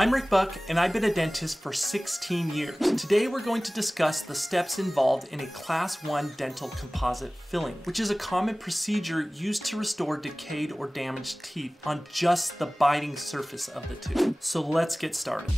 I'm Rick Buck, and I've been a dentist for 16 years. Today we're going to discuss the steps involved in a Class 1 dental composite filling, which is a common procedure used to restore decayed or damaged teeth on just the biting surface of the tooth. So let's get started.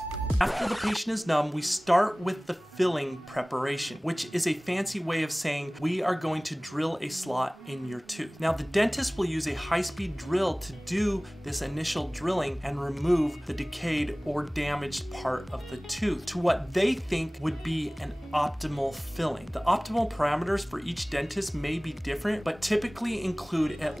After the patient is numb, we start with the filling preparation, which is a fancy way of saying we are going to drill a slot in your tooth. Now the dentist will use a high-speed drill to do this initial drilling and remove the decayed or damaged part of the tooth to what they think would be an optimal filling. The optimal parameters for each dentist may be different, but typically include at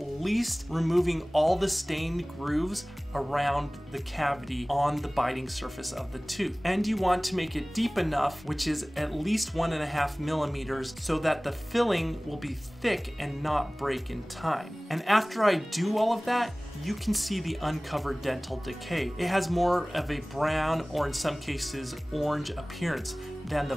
least removing all the stained grooves around the cavity on the biting surface of the tooth. And you want to make it deep enough, which is at least one and a half millimeters, so that the filling will be thick and not break in time. And after I do all of that, you can see the uncovered dental decay. It has more of a brown or in some cases orange appearance than the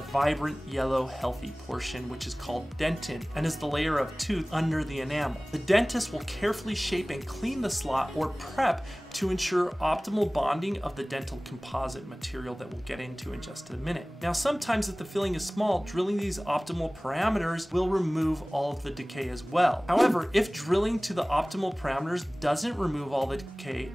vibrant yellow healthy portion which is called dentin and is the layer of tooth under the enamel. The dentist will carefully shape and clean the slot or prep to ensure optimal bonding of the dental composite material that we'll get into in just a minute. Now sometimes if the filling is small, drilling these optimal parameters will remove all of the decay as well. However, if drilling to the optimal parameters doesn't remove all the decay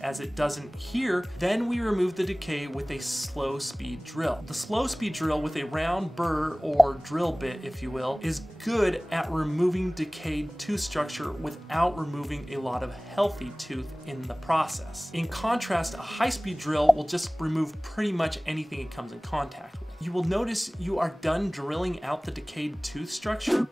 as it doesn't here, then we remove the decay with a slow speed drill. The slow speed drill with a round burr or drill bit, if you will, is good at removing decayed tooth structure without removing a lot of healthy tooth in the process. In contrast, a high-speed drill will just remove pretty much anything it comes in contact with you will notice you are done drilling out the decayed tooth structure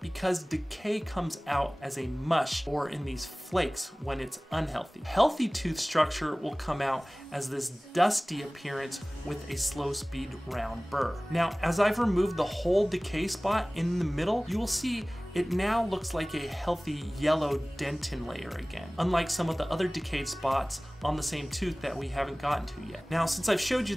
because decay comes out as a mush or in these flakes when it's unhealthy. Healthy tooth structure will come out as this dusty appearance with a slow speed round burr. Now, as I've removed the whole decay spot in the middle, you will see it now looks like a healthy yellow dentin layer again, unlike some of the other decayed spots on the same tooth that we haven't gotten to yet. Now, since I've showed you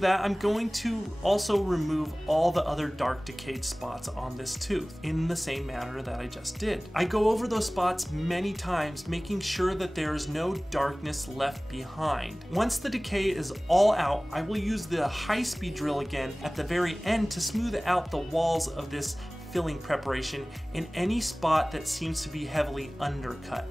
that, I'm going to also remove all the other dark decayed spots on this tooth in the same manner that I just did. I go over those spots many times, making sure that there is no darkness left behind. Once the decay is all out, I will use the high-speed drill again at the very end to smooth out the walls of this filling preparation in any spot that seems to be heavily undercut,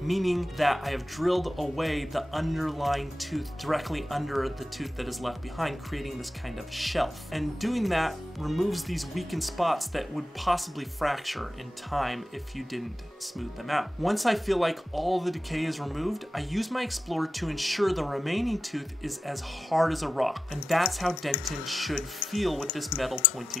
meaning that I have drilled away the underlying tooth directly under the tooth that is left behind, creating this kind of shelf. And doing that removes these weakened spots that would possibly fracture in time if you didn't smooth them out. Once I feel like all the decay is removed, I use my Explorer to ensure the remaining tooth is as hard as a rock. And that's how Dentin should feel with this metal pointy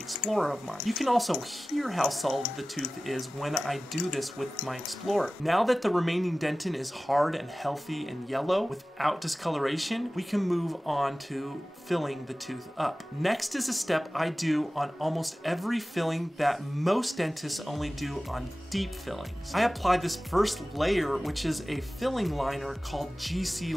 Explorer of mine. You can also hear how solid the tooth is when I do this with my Explorer. Now that the remaining dentin is hard and healthy and yellow without discoloration, we can move on to filling the tooth up. Next is a step I do on almost every filling that most dentists only do on deep fillings. I apply this first layer, which is a filling liner called GC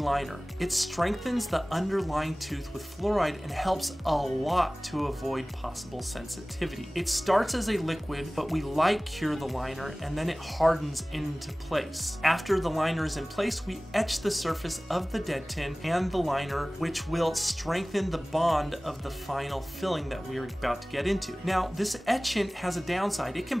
liner. It strengthens the underlying tooth with fluoride and helps a lot to avoid possible sensitivity. It starts as a liquid, but we light cure the liner and then it hardens into place. After the liner is in place, we etch the surface of the dentin and the liner, which will strengthen the bond of the final filling that we are about to get into. Now, this etchant has a downside. It can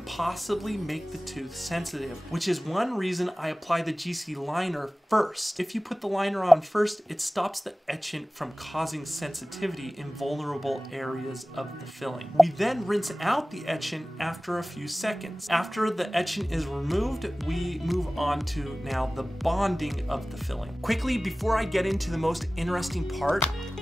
possibly make the tooth sensitive, which is one reason I apply the GC liner first. If you put the liner on first, it stops the etchant from causing sensitivity in vulnerable areas of the filling. We then rinse out the etchant after a few seconds. After the etchant is removed, we move on to now the bonding of the filling. Quickly, before I get into the most interesting part,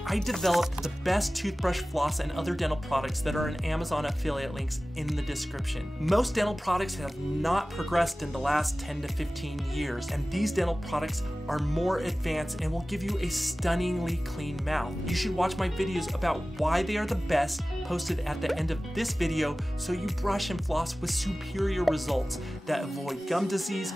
I developed the best toothbrush floss and other dental products that are in Amazon affiliate links in the description. Most dental products have not progressed in the last 10 to 15 years, and these dental products are more advanced and will give you a stunningly clean mouth. You should watch my videos about why they are the best posted at the end of this video so you brush and floss with superior results that avoid gum disease,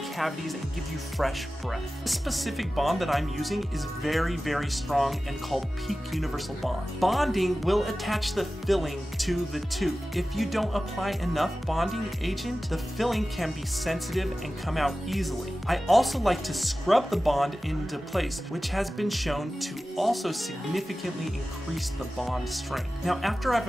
cavities, and give you fresh breath. This specific bond that I'm using is very, very strong and called Peak Universal Bond. Bonding will attach the filling to the tooth. If you don't apply enough bonding agent, the filling can be sensitive and come out easily. I also like to scrub the bond into place, which has been shown to also significantly increase the bond strength. Now, after I've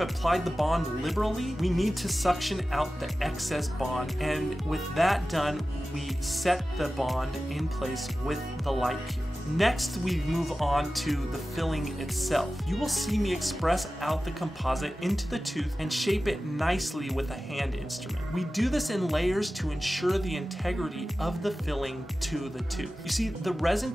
applied the bond liberally, we need to suction out the excess bond, and with that done, we set the bond in place with the light cure. Next, we move on to the filling itself. You will see me express out the composite into the tooth and shape it nicely with a hand instrument. We do this in layers to ensure the integrity of the filling to the tooth. You see, the resin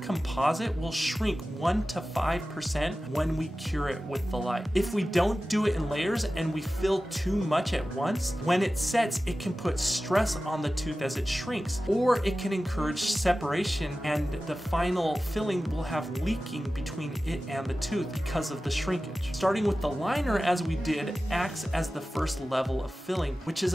composite will shrink 1 to 5% when we cure it with the light. If we don't do it in layers and we fill too much at once, when it sets, it can put stress on the tooth as it shrinks, or it can encourage separation and the final filling will have leaking between it and the tooth because of the shrinkage. Starting with the liner as we did acts as the first level of filling, which is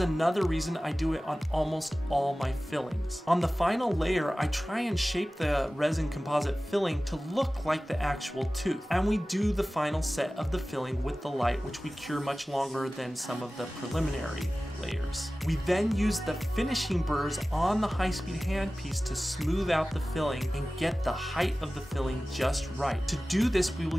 another reason I do it on almost all my fillings. On the final layer, I try and shape the resin composite filling to look like the actual tooth. And we do the final set of the filling with the light, which we cure much longer than some of the preliminary layers. We then use the finishing burrs on the high-speed handpiece to smooth out the filling and get the height of the filling just right. To do this, we will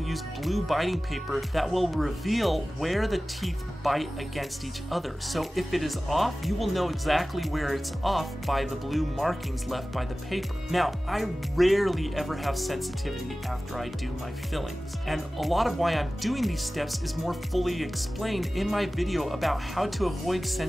use blue biting paper that will reveal where the teeth bite against each other. So if it is off, you will know exactly where it's off by the blue markings left by the paper. Now, I rarely ever have sensitivity after I do my fillings. And a lot of why I'm doing these steps is more fully explained in my video about how to avoid sensitivity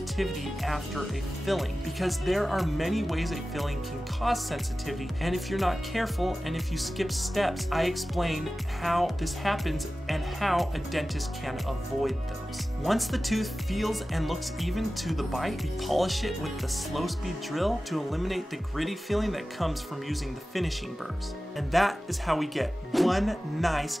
after a filling because there are many ways a filling can cause sensitivity and if you're not careful and if you skip steps, I explain how this happens and how a dentist can avoid those. Once the tooth feels and looks even to the bite, we polish it with the slow speed drill to eliminate the gritty feeling that comes from using the finishing burrs. And that is how we get one nice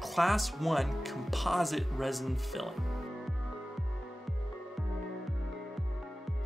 class 1 composite resin filling.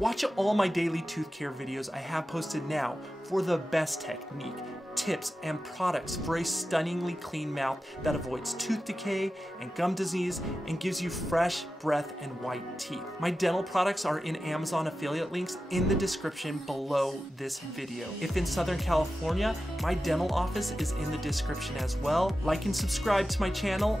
Watch all my daily tooth care videos I have posted now for the best technique, tips, and products for a stunningly clean mouth that avoids tooth decay and gum disease and gives you fresh breath and white teeth. My dental products are in Amazon affiliate links in the description below this video. If in Southern California, my dental office is in the description as well. Like and subscribe to my channel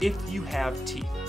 if you have teeth.